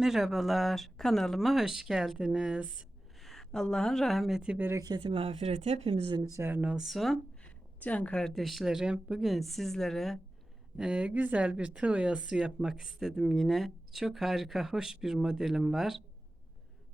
Merhabalar, kanalıma hoş geldiniz. Allah'ın rahmeti, bereketi, mağfireti hepimizin üzerine olsun. Can kardeşlerim, bugün sizlere e, güzel bir tığ oyası yapmak istedim yine. Çok harika, hoş bir modelim var.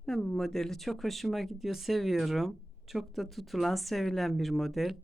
Ben bu modeli çok hoşuma gidiyor, seviyorum. Çok da tutulan, sevilen bir model.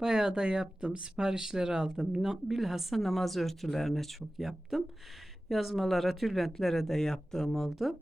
Bayağı da yaptım, siparişler aldım. Bilhassa namaz örtülerine çok yaptım. Yazmalara, tülbentlere de yaptığım oldu.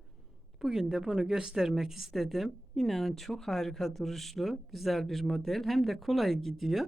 Bugün de bunu göstermek istedim. İnanın çok harika duruşlu, güzel bir model. Hem de kolay gidiyor.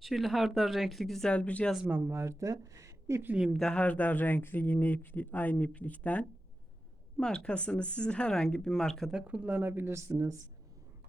Şöyle hardal renkli güzel bir yazmam vardı. İpliğim de hardal renkli yine ipli, aynı iplikten. Markasını siz herhangi bir markada kullanabilirsiniz.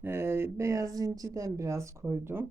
Ee, beyaz inciden biraz koydum.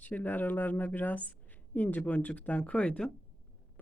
Şöyle aralarına biraz inci boncuktan koydum.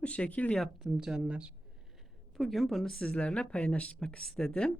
Bu şekil yaptım canlar. Bugün bunu sizlerle paylaşmak istedim.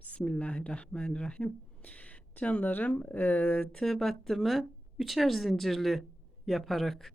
Bismillahirrahmanirrahim. Canlarım e, tığ battımı üçer zincirli yaparak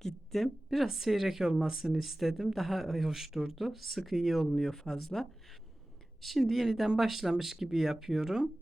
gittim. Biraz seyrek olmasını istedim. Daha hoş durdu. Sıkı iyi olmuyor fazla. Şimdi yeniden başlamış gibi yapıyorum.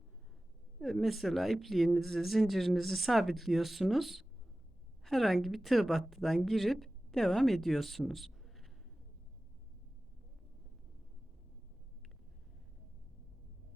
E, Mesela ipliğinizi, zincirinizi sabitliyorsunuz. Herhangi bir tığ battıdan girip devam ediyorsunuz.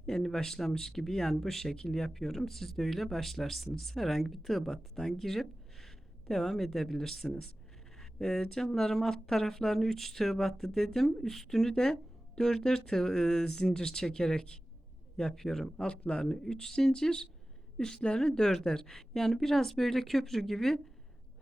Yeni başlamış gibi yani bu şekil yapıyorum. Siz de öyle başlarsınız. Herhangi bir tığ battıdan girip devam edebilirsiniz. Ee, canlarım alt taraflarını 3 tığ battı dedim. Üstünü de dörder tığ e, zincir çekerek yapıyorum. Altlarını 3 zincir, üstlerini dörder. Yani biraz böyle köprü gibi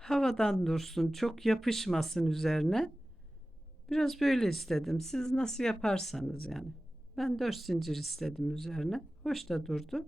havadan dursun. Çok yapışmasın üzerine. Biraz böyle istedim. Siz nasıl yaparsanız yani. Ben 4 zincir istedim üzerine. Hoş da durdu.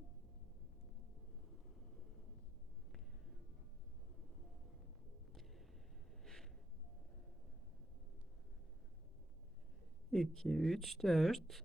İki, üç, dört.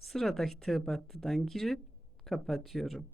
Sıradaki tığ battıdan girip kapatıyorum.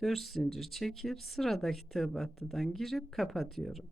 4 zincir çekip sıradaki tığ battıdan girip kapatıyorum.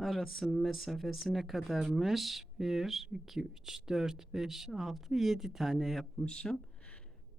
Arasının mesafesi ne kadarmış? 1, 2, 3, 4, 5, 6, 7 tane yapmışım.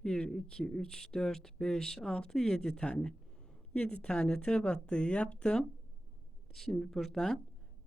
1, 2, 3, 4, 5, 6, 7 tane. 7 tane tığ battığı yaptım. Şimdi buradan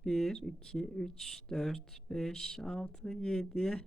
1, 2, 3, 4, 5, 6, 7,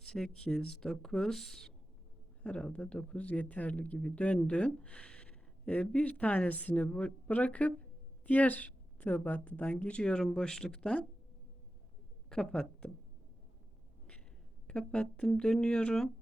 8, 9, herhalde 9 yeterli gibi döndüm. Ee, bir tanesini bırakıp diğer tığ battıdan giriyorum boşluktan. Kapattım. Kapattım, dönüyorum.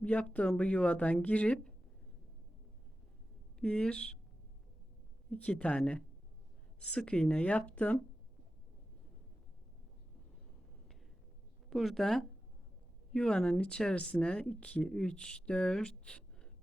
Yaptığım bu yuvadan girip bir iki tane sık iğne yaptım. Burada yuvanın içerisine 2 3 4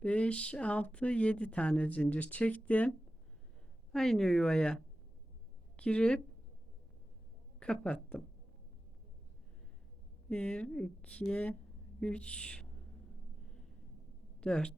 5 6 7 tane zincir çektim. Aynı yuvaya girip kapattım. 1 2 3 4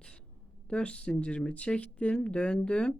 4 zincirimi çektim, döndüm.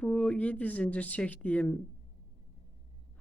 Bu 7 zincir çektiğim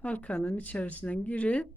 halkanın içerisinden girip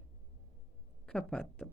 kapattım.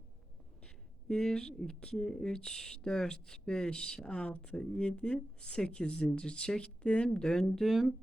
1 2 3 4 5 6 7 8 zincir çektim, döndüm.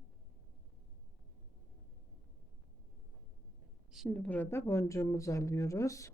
Şimdi burada boncuğumuzu alıyoruz.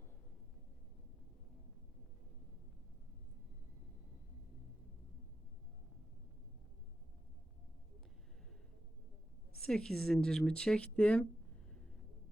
Sekiz zincirimi çektim.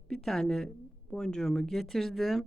Bir tane boncuğumu getirdim.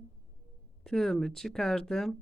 Tığımı çıkardım.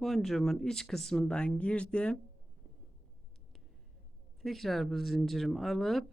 Boncuğumun iç kısmından girdim. Tekrar bu zincirimi alıp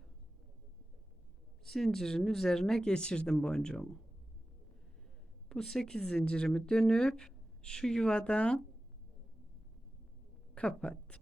zincirin üzerine geçirdim boncuğumu. Bu 8 zincirimi dönüp şu yuvadan kapattım.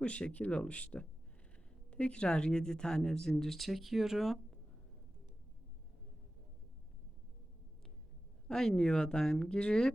Bu şekil oluştu. Tekrar 7 tane zincir çekiyorum. Aynı yuvadan girip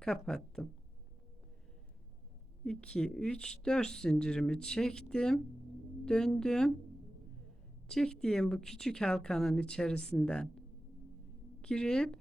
kapattım. 2 3 4 zincirimi çektim. Döndüm. çektiğim bu küçük halkanın içerisinden girip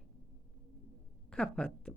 kapattım.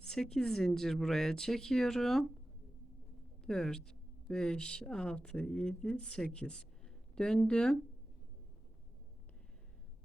8 zincir buraya çekiyorum. 4 5 6 7 8 döndüm.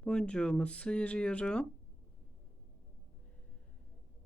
Boncuğumu sıyırıyorum.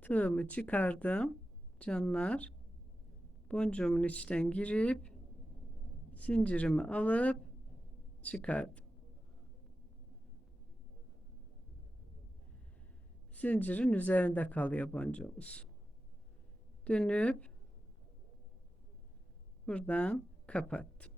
Tığımı çıkardım. Canlar. Boncuğumun içten girip zincirimi alıp çıkardım. Zincirin üzerinde kalıyor boncuğumuz. Dönüp buradan kapattım.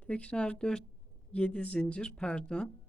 Tekrar 4 7 zincir pardon.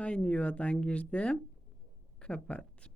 Aynı yuvadan girdim. Kapattım.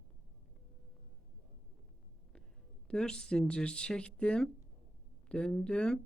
4 zincir çektim. Döndüm.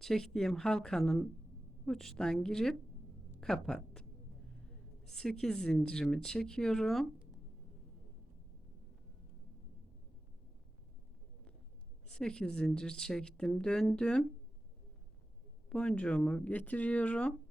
Çektiğim halkanın uçtan girip kapattım. 8 zincirimi çekiyorum. 8 zincir çektim, döndüm. Boncuğumu getiriyorum.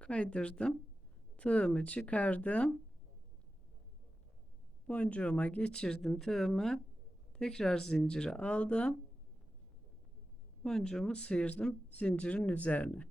Kaydırdım. Tığımı çıkardım. Boncuğuma geçirdim tığımı. Tekrar zinciri aldım. Boncuğumu sıyırdım zincirin üzerine.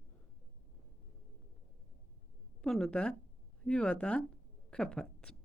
Bunu da yuvadan kapattım.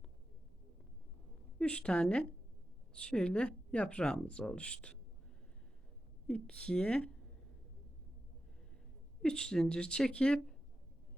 3 tane şöyle yaprağımız oluştu. 2 3 zincir çekip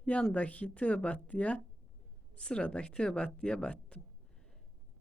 yandaki tığ battıya sıradaki tığ battıya battım.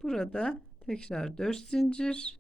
Burada tekrar 4 zincir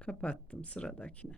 kapattım sıradakine.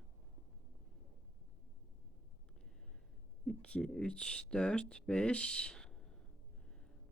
2 3 4 5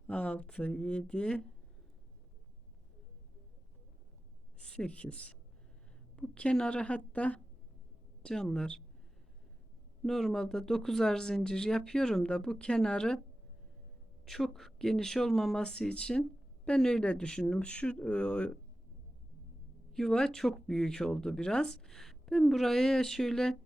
6 7 8 bu kenarı hatta canlar normalde 9'ar zincir yapıyorum da bu kenarı çok geniş olmaması için ben öyle düşündüm. Şu e, yuva çok büyük oldu biraz. Ben buraya şöyle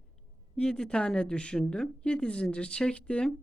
7 tane düşündüm. 7 zincir çektim.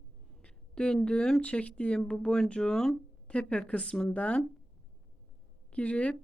Döndüm. Çektiğim bu boncuğun tepe kısmından girip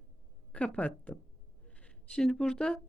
kapattım. Şimdi burada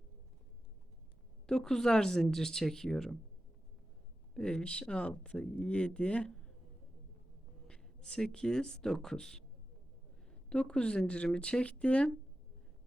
9'ar zincir çekiyorum. 5 6 7 8 9 9 zincirimi çektim.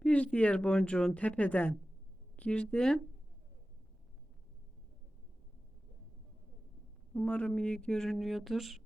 Bir diğer boncuğun tepeden girdim. Umarım iyi görünüyordur.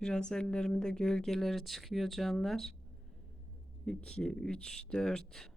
Biraz ellerimde gölgeleri çıkıyor canlar. 2 3 4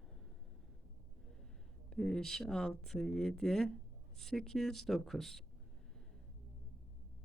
5 6 7 8 9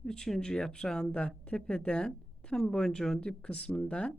Üçüncü yaprağında tepeden tam boncuğun dip kısmından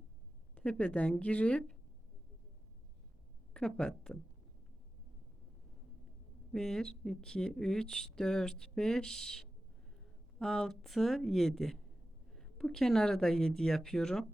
tepeden girip kapattım. 1 2 3 4 5 6 7 bu kenarı da 7 yapıyorum.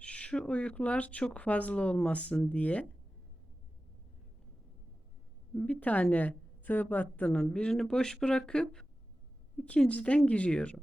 Şu oyuklar çok fazla olmasın diye bir tane tığ battının birini boş bırakıp ikinciden giriyorum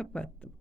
kapattım.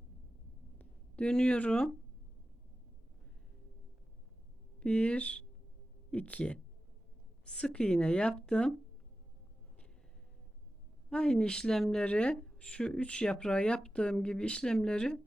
Dönüyorum. 1 2 sık iğne yaptım. Aynı işlemleri şu üç yaprağı yaptığım gibi işlemleri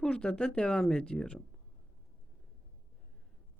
burada da devam ediyorum.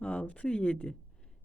6 7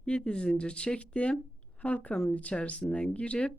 7 zincir çektim. Halkamın içerisinden girip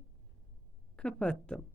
kapattım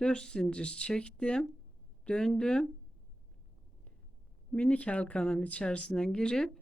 4 zincir çektim döndüm. Minik halkanın içerisinden girip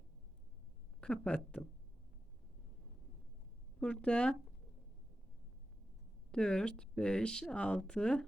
kapattım. Burada 4 5 6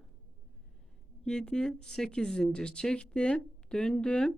7 8 zincir çektim döndüm.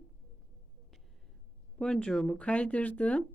Boncuğumu kaydırdım.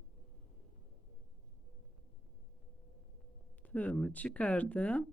Tığımı çıkardım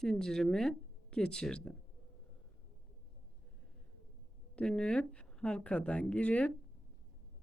zincirimi geçirdim dönüp halkadan girip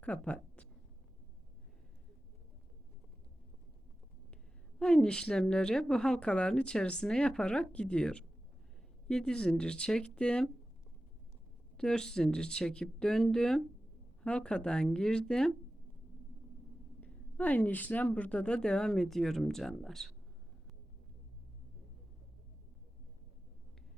kapattım. Aynı işlemleri bu halkaların içerisine yaparak gidiyorum. 7 zincir çektim. 4 zincir çekip döndüm. Halkadan girdim. Aynı işlem burada da devam ediyorum canlar.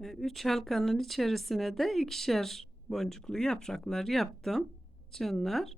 3 halkanın içerisine de ikişer boncuklu yapraklar yaptım. Canlar.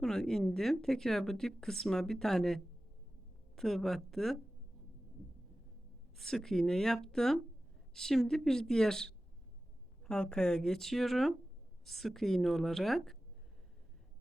Bunu indim. Tekrar bu dip kısma bir tane tığ battı. Sık iğne yaptım. Şimdi bir diğer halkaya geçiyorum. Sık iğne olarak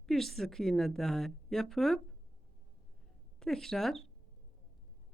bir sık iğne daha yapıp tekrar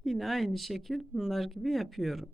yine aynı şekil bunlar gibi yapıyorum.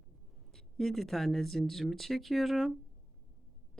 7 tane zincirimi çekiyorum.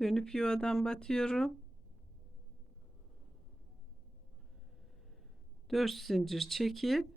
Dönüp yuvadan batıyorum. 4 zincir çekip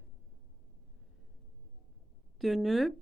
dönüp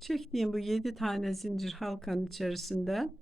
çektiğim bu 7 tane zincir halkanın içerisinden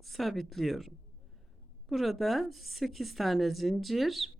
sabitliyorum. Burada 8 tane zincir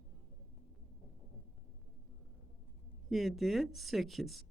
7 8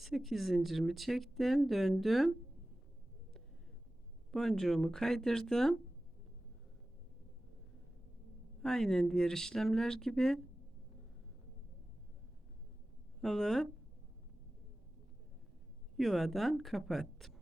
8 zincirimi çektim döndüm boncuğumu kaydırdım aynen diğer işlemler gibi alıp yuvadan kapattım.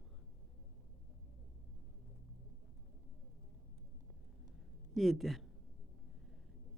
Yedi.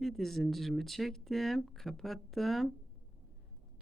Yedi zincirimi çektim, kapattım.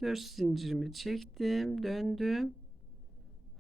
Dört zincirimi çektim, döndüm.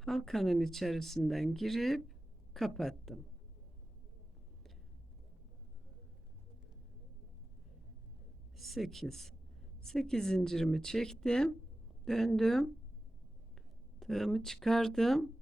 Halkanın içerisinden girip kapattım. Sekiz. Sekiz zincirimi çektim, döndüm. Tığımı çıkardım.